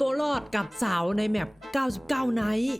ตัวรอดกับสาวในแมป 99 ไนท์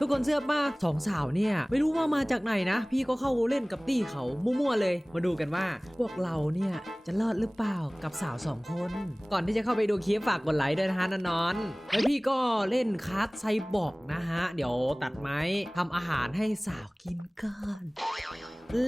ทุกคนเชื่อป่ะสองสาวเนี่ย ไม่รู้ว่ามาจากไหนนะ พี่ก็เข้าเล่นกับตี้เขามั่วๆเลย มาดูกันว่า พวกเราเนี่ย จะรอดหรือเปล่ากับสาวสองคน ก่อนที่จะเข้าไปดูคลิปฝากกดไลค์ด้วยนะฮะนอนๆแล้วพี่ก็เล่นคาร์ดไซบอร์กนะฮะ เดี๋ยวตัดไม้ทำอาหารให้สาวกินก่อน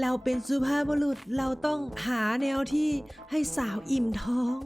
เราเป็นสุภาพบุรุษเราต้องหาแนวที่ให้สาวอิ่มท้อง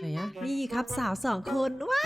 ไหนอะนี่ครับสาวสองคนว้า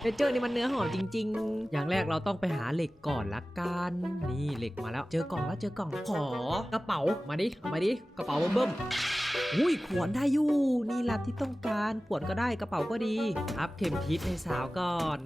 เดเจอร์นี่มันเนื้อหอมจริง ๆ อย่างแรกเราต้องไปหาเหล็กก่อนละกัน นี่เหล็กมาแล้ว เจอกล่องแล้วเจอกล่อง ขอกระเป๋า มาดิเอามาดิ กระเป๋าเบิ่มๆ อุ้ยขวดได้อยู่นี่แหละที่ต้องการขวดก็ได้กระเป๋าก็ดีอัพเข็มทิศให้สาวก่อน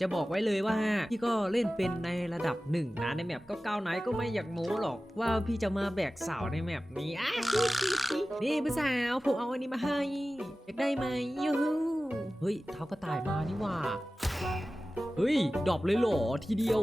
จะบอกไว้เลยว่าพี่ก็เล่นเป็นในระดับหนึ่งนะในแมปก็ก้าวไหนก็ไม่อยากโม้หรอก ว่าพี่จะมาแบกสาวในแมปนี้อะนี่พี่สาวผมเอาอันนี้มาให้อยากได้ไหมยูฮูเฮ้ยเท้ากระต่ายมานี่ว่าเฮ้ยดรอปเลยเหรอทีเดียว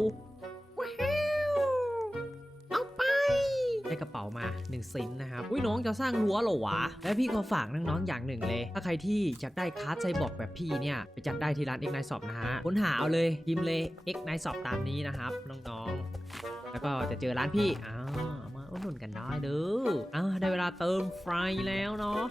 กระเป๋ามา1ซินนะครับ อุ้ยน้องจะสร้างรั้วเหรอวะ และพี่ขอฝากน้องๆอย่างหนึ่งเลย ถ้าใครที่อยากได้คาร์ดไซบอร์กแบบพี่เนี่ย ไปจัดได้ที่ร้าน X 9 s o p นะฮะ ค้นหาเอาเลยพิมพ์เลย X 9 s o p ตามนี้นะครับน้องๆ แล้วก็จะเจอร้านพี่ อ้าวมาอุดหนุนกันได้เด้ออ่าได้เวลาเติมไฟแล้วเนาะ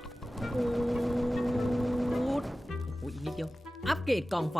ปูดโอ้โหอีกนิดเดียวอัปเกรดกล่องไฟ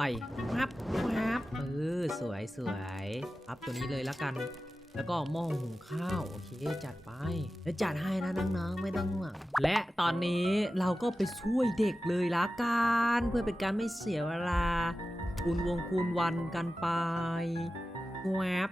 วับวับเออสวยสวยอัพตัวนี้เลยละกัน แล้วก็หม้อหุงข้าว โอเค จัดไปแล้วจัดให้นะน้องๆไม่ต้องห่วงและตอนนี้เราก็ไปช่วยเด็กเลยละกันเพื่อเป็นการไม่เสียเวลาคูณวงคูณวันกันไปแวบ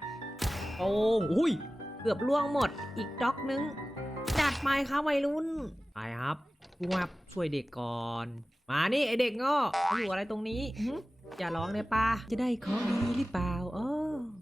โอ้อุ้ยเกือบล่วงหมดอีกด็อกนึง จัดไปครับวัยรุ่นไปครับแวบช่วยเด็กก่อน มานี่ไอเด็กง้ออยู่อะไรตรงนี้อย่าร้องเลยป้าจะได้ของดีหรือเปล่าโอ้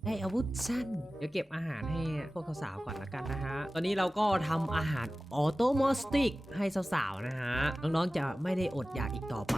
ได้อาวุธสั้น เดี๋ยวเก็บอาหารให้พวกสาวๆก่อนละกันนะฮะ ตอนนี้เราก็ทำอาหารออโตโมสติกให้สาวๆนะฮะ น้องๆจะไม่ได้อดอยากอีกต่อไป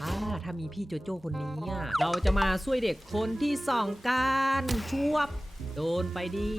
ถ้าถ้ามีพี่โจโจ้คนนี้เราจะมาช่วยเด็กคนที่สองกันชวบ โดนไปดิ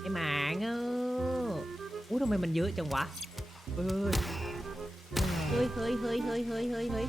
ไอหมาเงออู้ทำไมมันเยอะจังวะเอ้ยเฮ้ยเฮ้ยเฮ้ยเฮ้ยเฮ้ยเฮ้ยเฮ้ย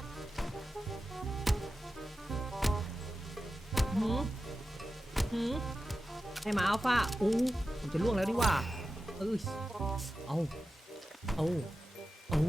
หืมหืม ไอหมาอัลฟาอู้ผมจะล่วงแล้วนี่ว่าเอ้ยเอาเอาเอา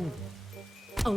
เอา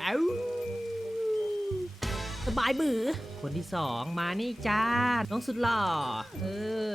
เอาสบายบือคนที่สองมานี่จ้า น้องสุดหล่อ เออ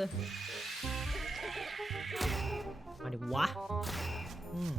มาดิวะอืม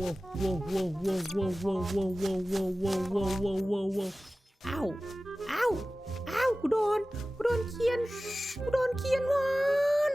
ว้าวว้าวว้าวว้าวว้าวว้าวว้าวว้าวว้าวว้าวว้าวว้าวว้าวว้าวอ้าวอ้าวอ้าว กูโดนกูโดนเคียนกูโดนเคียนวัน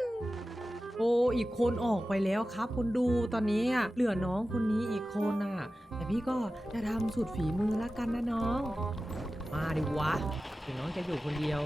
โอ้อีกคนออกไปแล้วครับคุณดูตอนนี้อะเหลือน้องคนนี้อีกคนน่ะ แต่พี่ก็จะทำสุดฝีมือละกันนะน้อง มาดิวะถึงน้องจะอยู่คนเดียว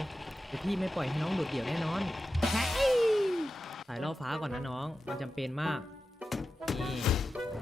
แต่พี่ไม่ปล่อยให้น้องโดดเดี่ยวแน่นอนสายล่อฟ้าก่อนนะน้อง มันจำเป็นมากนี่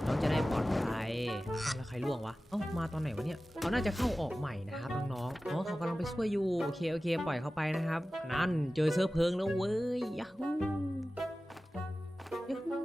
น้องจะได้ปลอดภัย อ้าแล้วใครล่วงวะ เอ้ามาตอนไหนวะเนี่ยเขาน่าจะเข้าออกใหม่นะครับน้องๆอ๋อเขากำลังไปช่วยอยู่ โอเคโอเค ปล่อยเขาไปนะครับ นั่นเจอเชื้อเพลิงแล้วเว้ยยาฮูยาฮู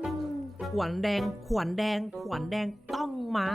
ขวัญแดง ขวัญแดง ขวัญแดงต้องมา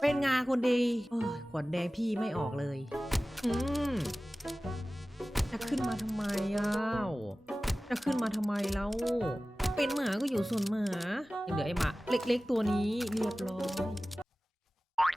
เป็นงานคนดีขวัญแดงพี่ไม่ออกเลย อืมจะขึ้นมาทำไมอ้าวจะขึ้นมาทำไมแล้ว เป็นหมาก็อยู่ส่วนหมายังเหลือไอ้หมาเล็ก ๆ ตัวนี้เรียบร้อย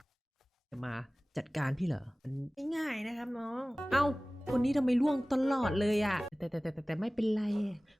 จะมาจัดการพี่เหรอมันง่ายนะครับน้อง เอ้าคนนี้ทำไมล่วงตลอดเลยอะแต่แต่แต่แต่แต่ไม่เป็นไร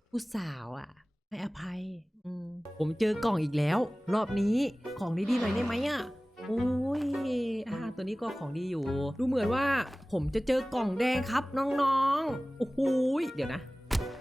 ผู้สาวอะให้อภัย อืมผมเจอกล่องอีกแล้ว รอบนี้ของดีๆหน่อยได้ไหมอะโอ้ยอ่าตัวนี้ก็ของดีอยู่ ดูเหมือนว่าผมจะเจอกล่องแดงครับน้องๆ โอ้โหยเดี๋ยวนะ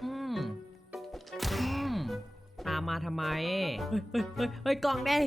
อืม มาทำไม เฮ้ยเฮ้ยเฮ้ยเฮ้ยกล่องแดง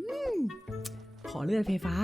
อืมขอเลือนไฟฟ้า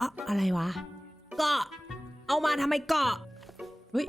อะอะไรวะเกาะเอามาทำไมเกาะเฮ้ย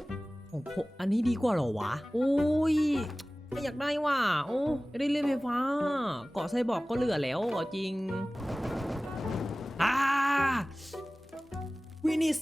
ผมผมอันนี้ดีกว่าเหรอวะโอ้ยไม่อยากได้ว่ะโอ้ไม่ได้เลือนไฟฟ้า เกาะไซบอร์กก็เหลือแล้วอะจริง วินิส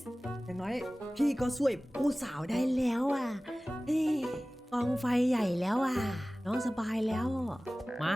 อย่างน้อย พี่ก็ช่วยผู้สาวได้แล้วอะเอ้ยกองไฟใหญ่แล้วอะ น้องสบายแล้ว มา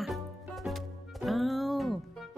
อ้าว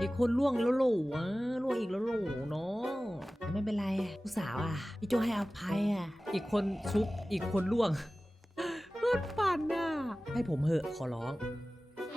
อีกคนล่วงแล้วโหลอะล่วงอีกแล้วโหลเนาะไม่เป็นไรผู้สาวอะ พี่โจให้อภัยอะ อีกคนซุปอีกคนล่วงรถปั่นอะ ให้ผมเหอะขอร้อง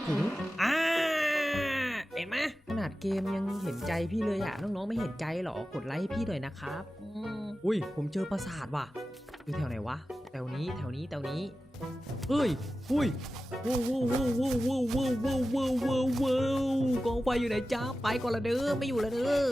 หูอ่าเห็ นไหมขนาดเกมยังเห็นใจพี่เลยอะน้องๆไม่เห็นใจเหรอกดไลค์ให้พี่หน่อยนะครับอืมอุ้ยผมเจอปราสาทว่ะอยู่แถวไหนวะแถวนี้แถวนี้แถวนี้เฮ้ยอุ้ยว้าวว้าวว้าวว้าวว้าวว้าวว้าวว้าวว้าวกองไฟอยู่ไหนจ้าไปก่อนละเด้อไม่อยู่ละเด้อ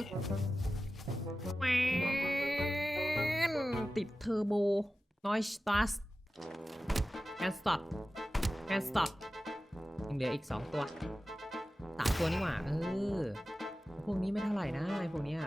แหวนติดเทอร์โบ noise start and stop and stop ยังเหลืออีก2ตัว สามตัวนี่หว่าเออพวกนี้ไม่เท่าไหร่นะไอพวกเนี้ย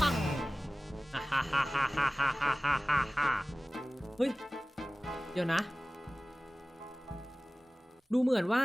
ปังเฮ้ย เดี๋ยวนะ ดูเหมือนว่า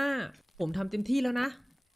ผมทำเต็มที่แล้วนะ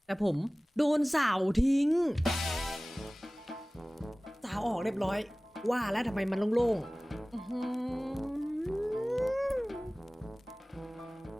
แต่ผมโดนสาวทิ้ง สาวออกเรียบร้อย ว่าแล้วทำไมมันโล่งๆ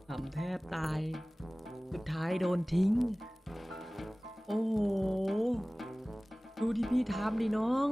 ทำแทบตาย สุดท้ายโดนทิ้ง โอ้โห ดูที่พี่ทำดิน้อง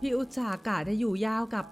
พี่อุตสาหกะจะอยู่ยาวกับ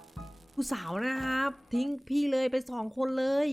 ผู้สาวนะครับ ทิ้งพี่เลยไปสองคนเลย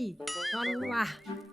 นอนว่ะ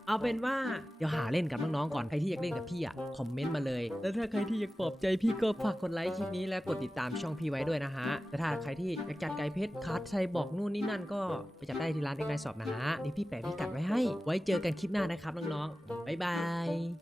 เอาเป็นว่าเดี๋ยวหาเล่นกับน้องๆก่อนใครที่อยากเล่นกับพี่อะคอมเมนต์มาเลย แล้วถ้าใครที่อยากปลอบใจพี่ก็ฝากกดไลค์คลิปนี้และกดติดตามช่องพี่ไว้ด้วยนะฮะแต่ถ้าใครที่อยากจัดไก่เพชรคัสไทยบอกนู่นนี่นั่นก็ไปจัดได้ที่ร้านเอ็กไนสอบนะฮะนี่พี่แปะพี่กัดไว้ให้ ไว้เจอกันคลิปหน้านะครับน้องๆบ๊ายบาย